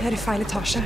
Jeg er i feil etasje.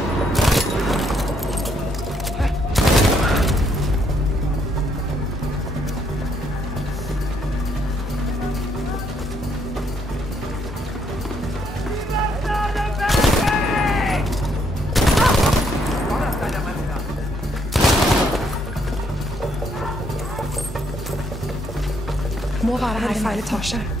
Må være her i feil etasje.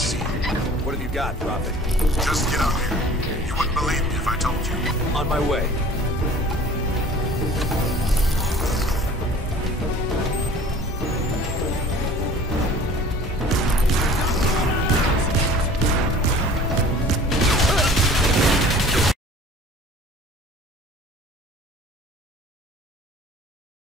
See. What have you got, Prophet? Just get up here. You wouldn't believe me if I told you. On my way.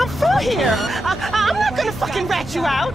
I'm full here. I, I'm not gonna fucking rat you out.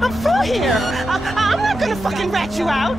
I'm full here. I, I'm not gonna fucking rat you out.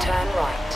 Turn right.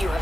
You have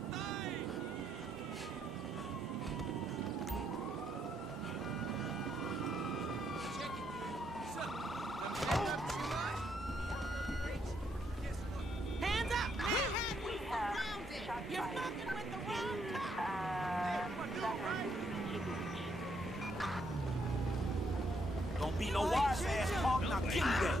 Be no wise ass me that.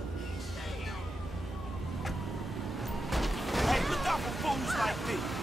Hey, look out for fools like me.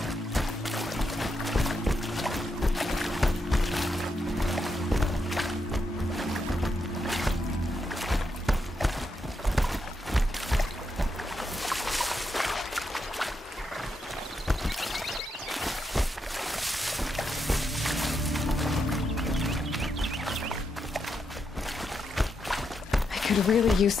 Could really use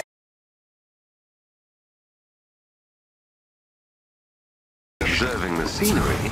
Observing the scenery.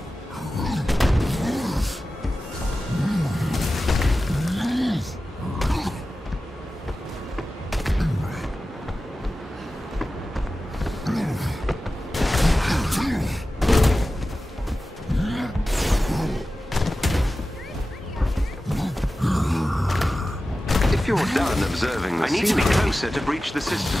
You're done observing the I need to be closer to breach the system.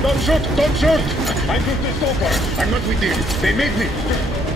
Don't shoot! Don't shoot! I took the stopper! I'm not with him! They made me!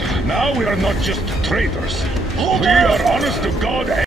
my god, Artyom! My goodness, you're okay! Now we are not just traitors. we are honest to God and...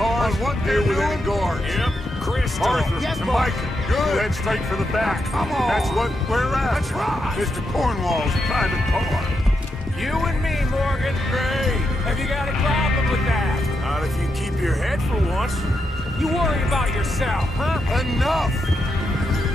On what they're with Angor. Yep, Crystal. Arthur yes, and Mike, good. Head straight for the back. Come on. That's what we're at. That's right. Mr. Cornwall's private car. You and me, Morgan. Great. Have you got a problem with that? Not if you keep your head for once. You worry about yourself, huh? Enough!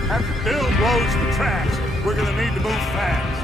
After Bill blows the tracks, we're gonna need to move fast.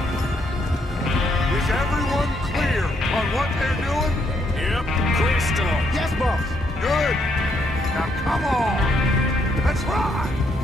Is everyone clear on what they're doing? Yep, Crystal. Yes, boss. Good. Now come on. Let's right.